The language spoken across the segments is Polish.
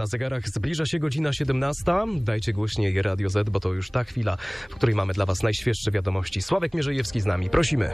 Na zegarach zbliża się godzina 17. Dajcie głośniej Radio Z, bo to już ta chwila, w której mamy dla Was najświeższe wiadomości. Sławek Mierzejewski z nami. Prosimy.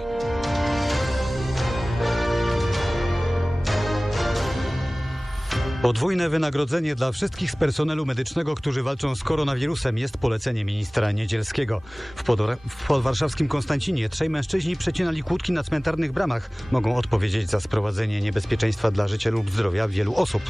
Podwójne wynagrodzenie dla wszystkich z personelu medycznego, którzy walczą z koronawirusem jest polecenie ministra Niedzielskiego. W, podor- w podwarszawskim Konstancinie trzej mężczyźni przecinali kłódki na cmentarnych bramach. Mogą odpowiedzieć za sprowadzenie niebezpieczeństwa dla życia lub zdrowia wielu osób.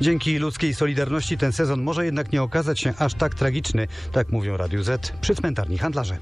Dzięki ludzkiej solidarności ten sezon może jednak nie okazać się aż tak tragiczny, tak mówią Radiu Z przy cmentarni handlarze.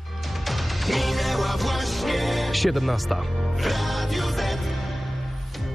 17.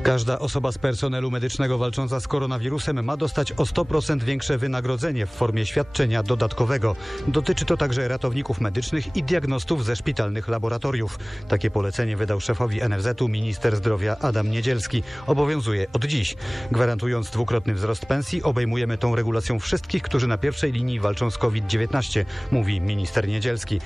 Każda osoba z personelu medycznego walcząca z koronawirusem ma dostać o 100% większe wynagrodzenie w formie świadczenia dodatkowego. Dotyczy to także ratowników medycznych i diagnostów ze szpitalnych laboratoriów. Takie polecenie wydał szefowi NFZ-u minister zdrowia Adam Niedzielski. Obowiązuje od dziś. Gwarantując dwukrotny wzrost pensji, obejmujemy tą regulacją wszystkich, którzy na pierwszej linii walczą z COVID-19, mówi minister Niedzielski.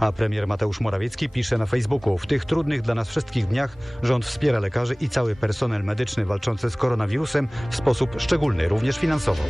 A premier Mateusz Morawiecki pisze na Facebooku: W tych trudnych dla nas wszystkich dniach rząd wspiera lekarzy i cały personel medyczny walczący z koronawirusem w sposób szczególny, również finansowo.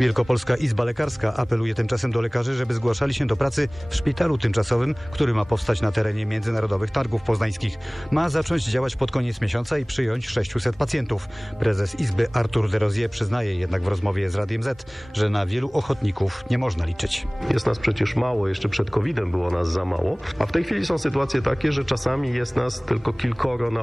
Wielkopolska Izba Lekarska apeluje tymczasem do lekarzy, żeby zgłaszali się do pracy w szpitalu tymczasowym, który ma powstać na terenie Międzynarodowych Targów Poznańskich. Ma zacząć działać pod koniec miesiąca i przyjąć 600 pacjentów. Prezes Izby Artur de Rozier przyznaje jednak w rozmowie z Radiem Z, że na wielu ochotników nie można liczyć. Jest nas przecież mało, jeszcze przed COVID-em było nas za mało, a w tej chwili są sytuacje takie, że czasami jest nas tylko kilkoro na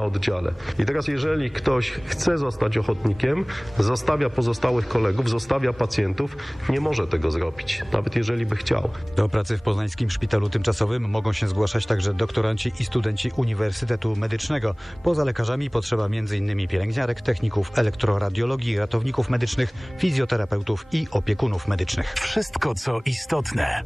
oddziale. I teraz jeżeli ktoś chce zostać ochotnikiem, zostawia pozostałych kolegów, zostawia pacjentów, nie może tego zrobić, nawet jeżeli by chciał. Do pracy w poznańskim szpitalu tymczasowym mogą się zgłaszać także doktoranci i studenci Uniwersytetu Medycznego. Poza lekarzami potrzeba m.in. pielęgniarek, techników elektroradiologii, ratowników medycznych, fizjoterapeutów i opiekunów medycznych. Wszystko, co istotne.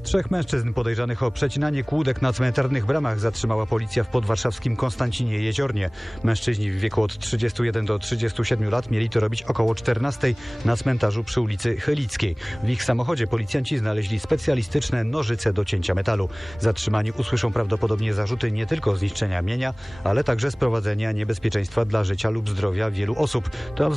Trzech mężczyzn podejrzanych o przecinanie kłódek na cmentarnych bramach zatrzymała policja w podwarszawskim Konstancinie Jeziornie. Mężczyźni w wieku od 31 do 37 lat mieli to robić około 14 na cmentarzu przy ulicy Chylickiej. W ich samochodzie policjanci znaleźli specjalistyczne nożyce do cięcia metalu. Zatrzymani usłyszą prawdopodobnie zarzuty nie tylko zniszczenia mienia, ale także sprowadzenia niebezpieczeństwa dla życia lub zdrowia wielu osób. To w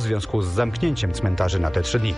związku z zamknięciem cmentarzy na te trzy dni.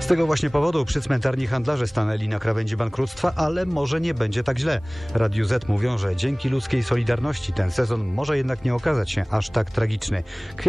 Z tego właśnie powodu przy cmentarni handlarze stanęli na krawędzi bankructwa, ale może nie będzie tak źle. Radiu Z mówią, że dzięki ludzkiej solidarności ten sezon może jednak nie okazać się aż tak tragiczny.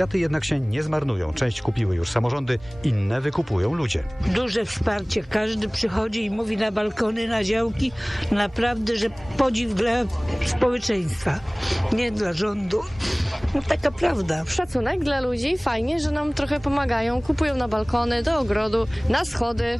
Kwiaty jednak się nie zmarnują. Część kupiły już samorządy, inne wykupują ludzie. duże wsparcie. Każdy przychodzi i mówi na balkony, na działki. Naprawdę, że podziw dla społeczeństwa, nie dla rządu. No taka prawda. szacunek dla ludzi, fajnie, że nam trochę pomagają, kupują na balkony, do ogrodu, na schody.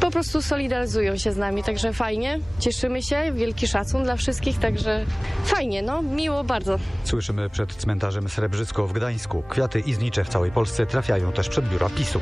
Po prostu solidaryzują się z nami, także fajnie, cieszymy się, wielki szacun dla wszystkich, także fajnie, no miło bardzo. Słyszymy przed cmentarzem Srebrzycko w Gdańsku. Kwiaty i znicze w całej Polsce trafiają też przed biura PiSu.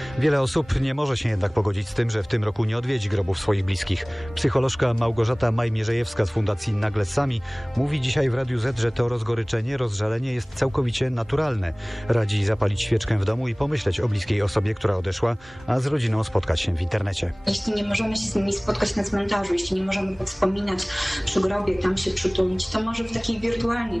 Wiele osób nie może się jednak pogodzić z tym, że w tym roku nie odwiedzi grobów swoich bliskich. Psycholożka Małgorzata Maj-Mierzejewska z Fundacji Nagle Sami mówi dzisiaj w Radiu Z, że to rozgoryczenie, rozżalenie jest całkowicie naturalne. Radzi zapalić świeczkę w domu i pomyśleć o bliskiej osobie, która odeszła, a z rodziną spotkać się w internecie. Jeśli nie możemy się z nimi spotkać na cmentarzu, jeśli nie możemy wspominać przy grobie, tam się przytulić, to może w takiej wirtualnej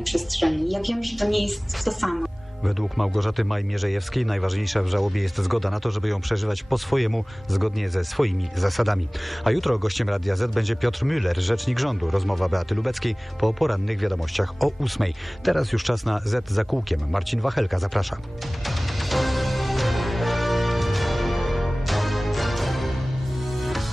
przestrzeni. Ja wiem, że to nie jest to samo. Według Małgorzaty Maj-Mierzejewskiej najważniejsza w żałobie jest zgoda na to, żeby ją przeżywać po swojemu, zgodnie ze swoimi zasadami. A jutro gościem Radia Z będzie Piotr Müller, rzecznik rządu. Rozmowa Beaty Lubeckiej po porannych wiadomościach o ósmej. Teraz już czas na Z za kółkiem. Marcin Wachelka zaprasza.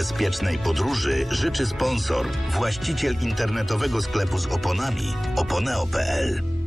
Bezpiecznej podróży życzy sponsor, właściciel internetowego sklepu z oponami oponeo.pl.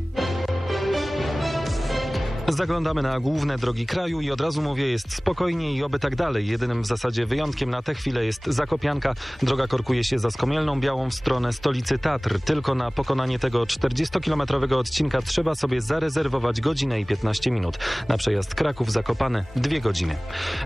Zaglądamy na główne drogi kraju i od razu mówię, jest spokojnie i oby tak dalej. Jedynym w zasadzie wyjątkiem na tę chwilę jest Zakopianka. Droga korkuje się za Skomielną Białą w stronę stolicy Tatr. Tylko na pokonanie tego 40-kilometrowego odcinka trzeba sobie zarezerwować godzinę i 15 minut. Na przejazd Kraków-Zakopane dwie godziny.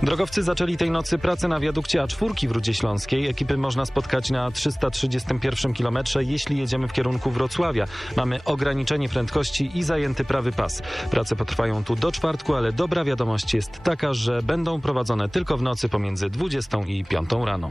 Drogowcy zaczęli tej nocy pracę na wiadukcie A4 w Rudzie Śląskiej. Ekipy można spotkać na 331 kilometrze, jeśli jedziemy w kierunku Wrocławia. Mamy ograniczenie prędkości i zajęty prawy pas. Prace potrwają trwają tu do czwartku, ale dobra wiadomość jest taka, że będą prowadzone tylko w nocy pomiędzy 20 i 5 rano.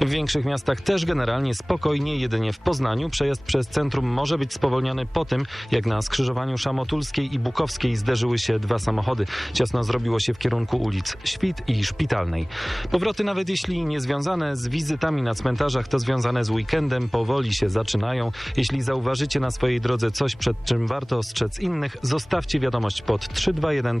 W większych miastach też generalnie spokojnie, jedynie w Poznaniu przejazd przez centrum może być spowolniony po tym, jak na skrzyżowaniu Szamotulskiej i Bukowskiej zderzyły się dwa samochody. Ciasno zrobiło się w kierunku ulic Świt i Szpitalnej. Powroty nawet jeśli nie związane z wizytami na cmentarzach, to związane z weekendem powoli się zaczynają. Jeśli zauważycie na swojej drodze coś, przed czym warto ostrzec innych, zostawcie wiadomość pod 321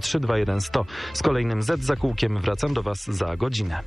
321 100. Z kolejnym Z za kółkiem wracam do Was za godzinę.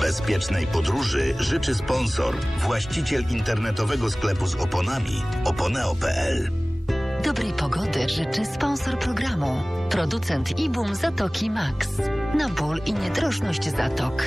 Bezpiecznej podróży życzy sponsor, właściciel internetowego sklepu z oponami oponeo.pl. Dobrej pogody życzy sponsor programu. Producent IBUM Zatoki Max. Na ból i niedrożność zatok.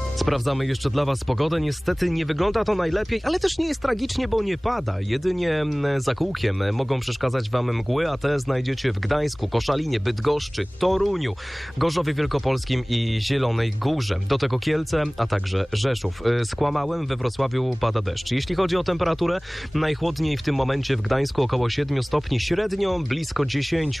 Sprawdzamy jeszcze dla Was pogodę. Niestety nie wygląda to najlepiej, ale też nie jest tragicznie, bo nie pada. Jedynie mm, za kółkiem mogą przeszkadzać Wam mgły, a te znajdziecie w Gdańsku, Koszalinie, Bydgoszczy, Toruniu, Gorzowie Wielkopolskim i Zielonej Górze. Do tego Kielce, a także Rzeszów. Y, Skłamałem, we Wrocławiu pada deszcz. Jeśli chodzi o temperaturę, najchłodniej w tym momencie w Gdańsku około 7 stopni, średnio blisko 10.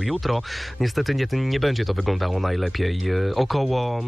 Jutro niestety nie, nie będzie to wyglądało najlepiej. Y, Około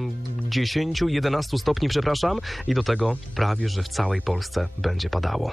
10-11 stopni, przepraszam, i do tego prawie, że w całej Polsce będzie padało.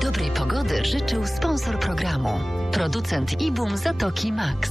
Dobrej pogody życzył sponsor programu. Producent IBUM Zatoki Max.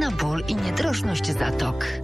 Na ból i niedrożność zatok.